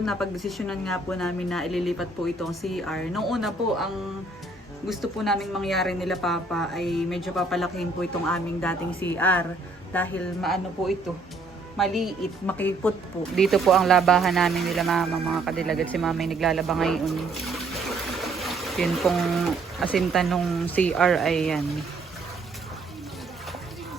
Napagdesisyonan nga po namin na ililipat po itong CR. Nung una po, ang gusto po naming mangyari nila Papa ay medyo papalakihin po itong aming dating CR. Dahil maano po ito, maliit, makipot po. Dito po ang labahan namin nila mama, mga kadilag at si mama ay naglalaba ngayon. Yun pong asintan nung CR ay yan.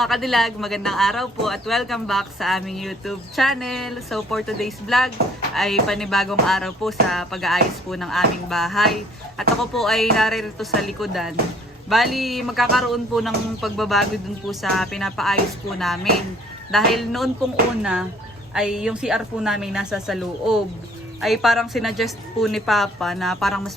Mga kadilag, magandang araw po at welcome back sa aming YouTube channel. So for today's vlog ay panibagong araw po sa pag-aayos po ng aming bahay. At ako po ay naririto sa likodan. Bali, magkakaroon po ng pagbabago dun po sa pinapaayos po namin. Dahil noon pong una ay yung CR po namin nasa sa loob ay parang sinadjust po ni Papa na parang mas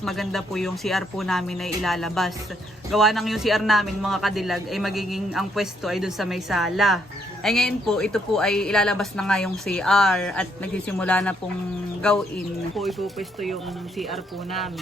maganda po yung CR po namin ay ilalabas. Gawa ng yung CR namin mga kadilag ay magiging ang pwesto ay doon sa may sala. Ay ngayon po, ito po ay ilalabas na nga yung CR at nagsisimula na pong gawin. Po ipupwesto yung CR po namin.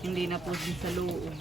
Hindi na po din sa loob.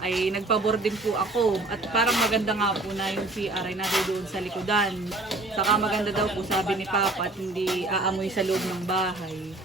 Ay nagpabor din po ako at parang maganda nga po na yung CR ay doon sa likodan. Saka maganda daw po sabi ni Papa at hindi aamoy sa loob ng bahay.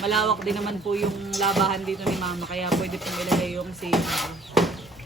Malawak din naman po yung labahan dito ni Mama kaya pwede pong ilagay yung CR.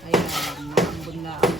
Ayan, nakambun na ako.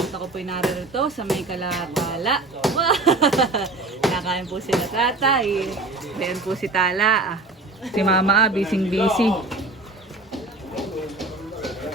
At ako po'y naririto sa may kalatala. Nakain po sila tatay. Ayan po si Tala. ah. Si Mama, ah, busy-busy.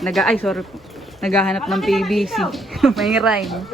Naga, ay, sorry po. Naghahanap ng PVC. May rhyme.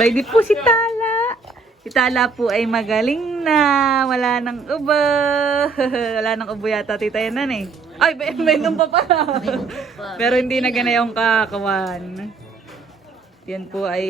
Bay di po si Tala. Si Tala po ay magaling na. Wala nang ubo. Wala nang ubo yata tita yan eh. Ay, may, may nung pa. Pero hindi na gana yung kakawan. Yan po ay...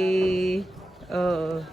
oo.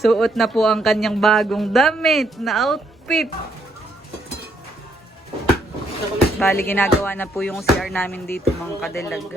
suot na po ang kanyang bagong damit na outfit. Bali, ginagawa na po yung CR namin dito, mga kadilag.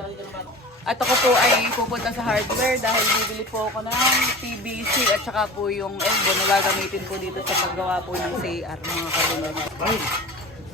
At ako po ay pupunta sa hardware dahil bibili po ako ng PVC at saka po yung elbow na gagamitin po dito sa paggawa po ng CR, mga kadilag.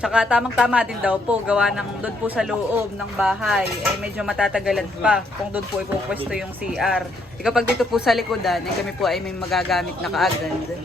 Tsaka tamang-tama din daw po, gawa ng doon po sa loob ng bahay, ay medyo matatagalan pa kung doon po ipupwesto yung CR. E kapag dito po sa likodan, ay kami po ay may magagamit na kaagad.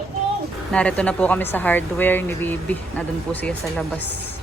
Narito na po kami sa hardware ni Bibi, na doon po siya sa labas.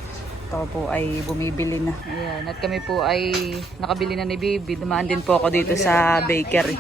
Ito po ay bumibili na. Ayan. At kami po ay nakabili na ni Bibi. Dumaan din po ako dito sa bakery.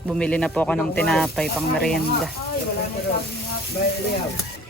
Bumili na po ako ng tinapay pang merienda.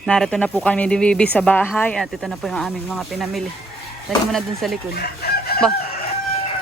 Narito na po kami ni Bibi sa bahay at ito na po yung aming mga pinamili. Dali mo na dun sa likod. Ba,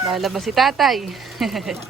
lalaba si tatay.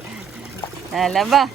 lalaba.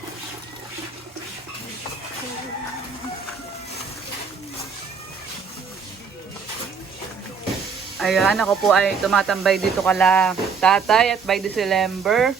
Ayan, ako po ay tumatambay dito kala tatay at by December.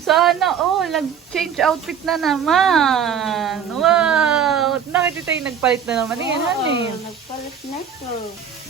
Sana, oh, nag-change outfit na naman. Wow! Nakita tayo nagpalit na naman. Yan, honey. Nagpalit na to.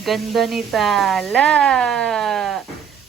Ganda ni Tala.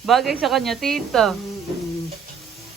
Bagay sa kanya, tita.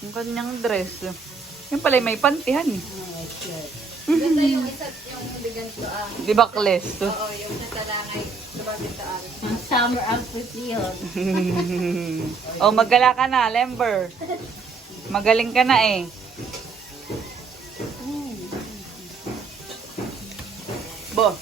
Yung kanyang dress. Yung pala may pantihan eh. Ganda yung isa, yung biganto ah. Di ba, Kles? Oo, yung sa Ang summer outfit yun. oh, magala ka na, Lember. Magaling ka na eh. Bo,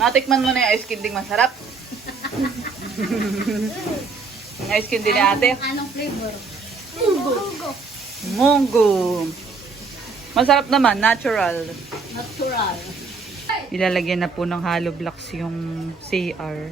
natikman mo na yung ice candy masarap. yung ice candy ni ate. Anong flavor? Munggo. Masarap naman, natural. Natural. Ilalagyan na po ng hollow blocks yung CR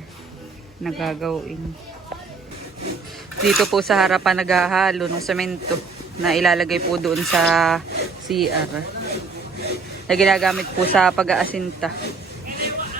na gagawin. Dito po sa harapan naghahalo ng semento na ilalagay po doon sa CR. Na ginagamit po sa pag-aasinta.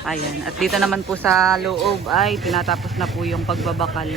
Ayan. At dito naman po sa loob ay tinatapos na po yung pagbabakal.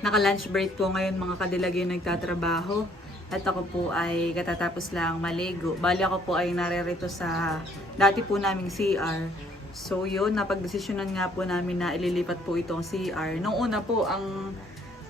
Naka-lunch break po ngayon mga kadilag nagtatrabaho. At ako po ay katatapos lang maligo. Bali ako po ay naririto sa dati po naming CR. So yun, napagdesisyonan nga po namin na ililipat po itong CR. Nung una po, ang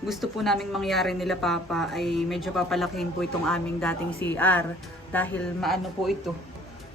gusto po naming mangyari nila Papa ay medyo papalakihin po itong aming dating CR dahil maano po ito,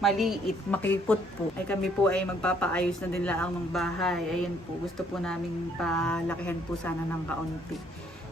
maliit, makipot po. Ay kami po ay magpapaayos na din laang ng bahay. Ayan po, gusto po naming palakihan po sana ng kaunti.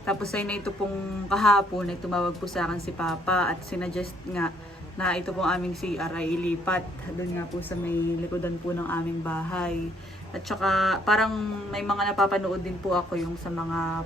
Tapos ay na ito pong kahapon ay tumawag po sa akin si Papa at sinadjust nga na ito pong aming CR ay ilipat doon nga po sa may likodan po ng aming bahay. At saka parang may mga napapanood din po ako yung sa mga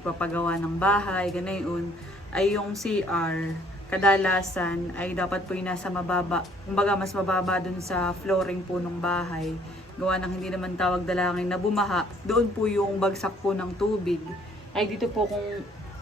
pagpapagawa ng bahay, ganayon, ay yung CR kadalasan ay dapat po yung nasa mababa. Kumbaga mas mababa dun sa flooring po ng bahay. Gawa ng hindi naman tawag dalangin na bumaha. Doon po yung bagsak po ng tubig. Ay dito po kung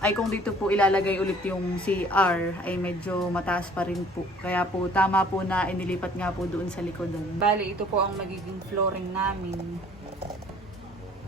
ay kung dito po ilalagay ulit yung CR ay medyo mataas pa rin po. Kaya po tama po na inilipat nga po doon sa likodan. Bali ito po ang magiging flooring namin.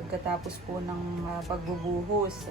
Pagkatapos po ng ah, pagbubuhos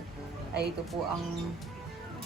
ay ito po ang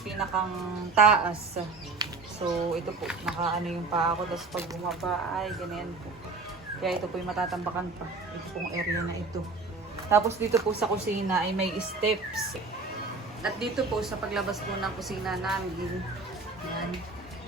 pinakang taas. So ito po nakaano yung paa ko tapos pag bumaba ay ganyan po. Kaya ito po yung matatambakan pa. Ito pong area na ito. Tapos dito po sa kusina ay may steps. At dito po sa paglabas po ng kusina namin, yan,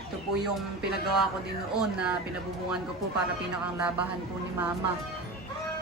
ito po yung pinagawa ko din noon na pinabubungan ko po para pinakang labahan po ni mama.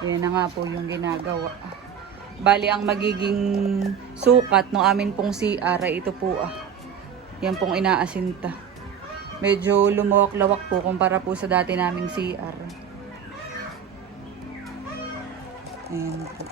Yan na nga po yung ginagawa. Bali, ang magiging sukat ng amin pong CR ay ito po ah. Yan pong inaasinta. Medyo lumawak-lawak po kumpara po sa dati naming CR. Ayan po.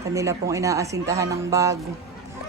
Kanila pong inaasintahan ng bago.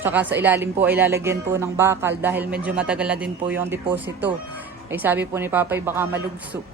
Tsaka sa ilalim po ay lalagyan po ng bakal dahil medyo matagal na din po yung deposito. Ay sabi po ni Papay baka malugso.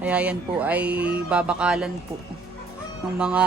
Kaya yan po ay babakalan po ng mga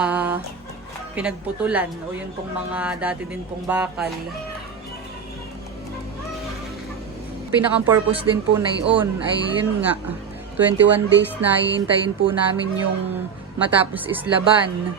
pinagputulan o yun pong mga dati din pong bakal. Pinakang purpose din po na yun ay yun nga 21 days na hihintayin po namin yung matapos islaban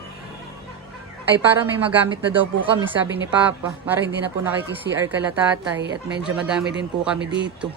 ay para may magamit na daw po kami, sabi ni Papa, para hindi na po nakikisi-CR kalatatay at medyo madami din po kami dito.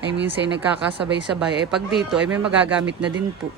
Ay minsan ay nagkakasabay-sabay, ay pag dito ay may magagamit na din po.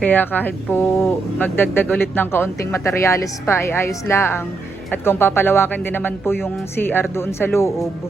Kaya kahit po magdagdag ulit ng kaunting materyales pa ay ayos laang. At kung papalawakin din naman po yung CR doon sa loob,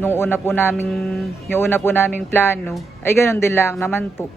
nung una po naming, yung una po naming plano, ay ganun din lang naman po.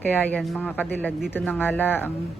Kaya yan mga kadilag, dito na nga laang.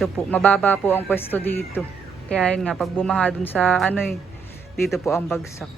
Ito po, mababa po ang pwesto dito. Kaya yun nga, pag bumaha dun sa ano eh, dito po ang bagsak.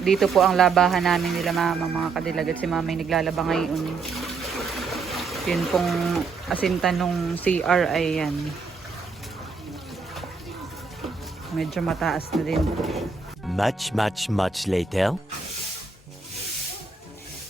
Dito po ang labahan namin nila mama, mga kadilag. At si mama ay naglalaba ngayon. Yun pong asinta nung CR ay yan. Medyo mataas na din po. Much, much, much later.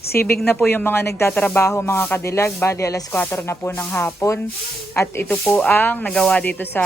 Sibig na po yung mga nagtatrabaho mga kadilag. Bali alas 4 na po ng hapon. At ito po ang nagawa dito sa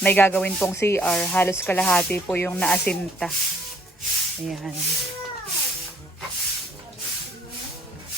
may gagawin pong CR. Halos kalahati po yung naasinta. Ayan.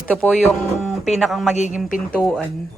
Ito po yung pinakang magiging pintuan.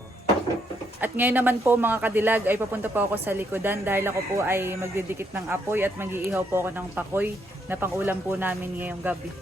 At ngayon naman po mga kadilag ay papunta po ako sa likodan dahil ako po ay magdidikit ng apoy at mag-iihaw po ako ng pakoy na pangulam po namin ngayong gabi.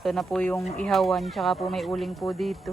Ito na po yung ihawan, tsaka po may uling po dito.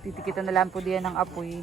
Titikitan na lang po diyan ng apoy.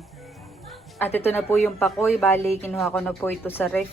At ito na po yung pakoy, bali kinuha ko na po ito sa ref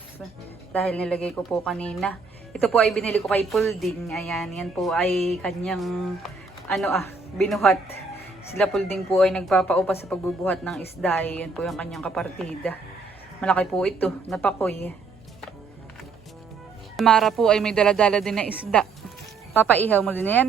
dahil nilagay ko po kanina. Ito po ay binili ko kay Pulding. Ayan, yan po ay kanyang ano ah, binuhat. Sila Pulding po ay nagpapaupa sa pagbubuhat ng isda. Yan po yung kanyang kapartida. Malaki po ito, na pakoy. Mara po ay may daladala din na isda. Papaihaw mo din yan.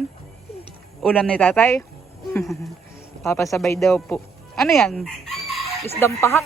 Ulam ni tatay. Papasabay daw po. Ano yan? Isdang pahak.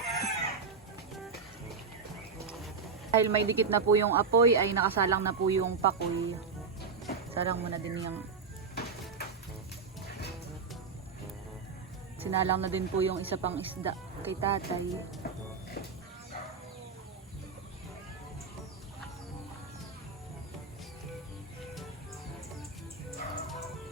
Dahil may dikit na po yung apoy, ay nakasalang na po yung pakoy. Sarang mo na din yung... Sinalang na din po yung isa pang isda kay tatay.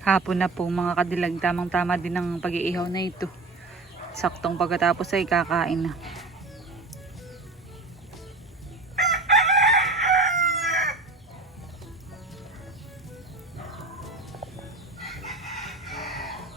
Hapon na po mga kadilag, tamang tama din ang pag-iihaw na ito. Saktong pagkatapos ay kakain na.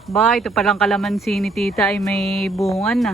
Ba, ito palang kalamansi ni tita ay may bungan na.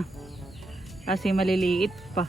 Kasi maliliit pa.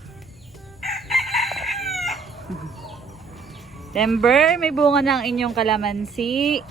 Timber, may bunga na ang inyong kalamansi.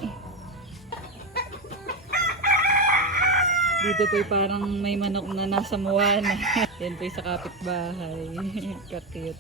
Dito po'y parang may manok na nasa muwana. Yan po'y sa kapitbahay. Kakit.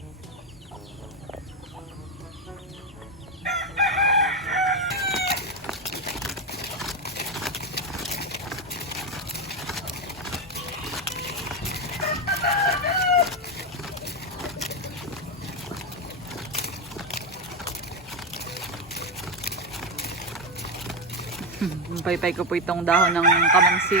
Paypay ko po itong dahon ng kamansi.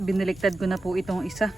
Binaliktad ko na po itong isa.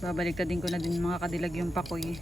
Babaliktadin ko na din mga kadilag yung pakoy.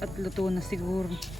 At luto na siguro.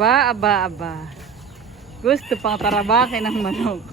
Aba, aba, aba. Gusto pang tarabakin ng manok.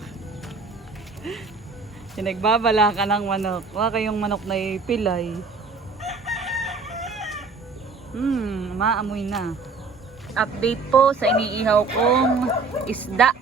Pinagbabala ka ng manok. Wala kayong manok na ipilay. Hmm, maamoy na. Update po sa iniihaw kong isda.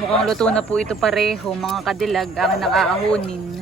Mukhang luto na po ito pareho, mga kadilag, ang nakaahunin.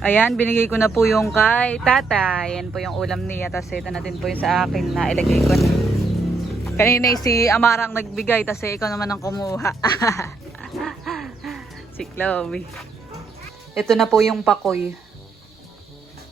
Ayan, binigay ko na po yung kay tata. Ayan po yung ulam niya. Tapos ito natin po yung sa akin na ilagay ko na. Kanina eh, si Amarang nagbigay, tapos ikaw naman ang kumuha. si Chloe. Ito na po yung pakoy.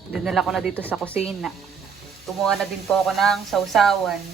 Dinala ko na dito sa kusina. Kumuha na din po ako ng sausawan.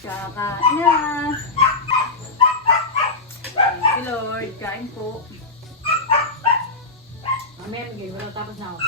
Kakain na! Thank you Lord. Kain po. Amen. Gay, wala tapos na ako.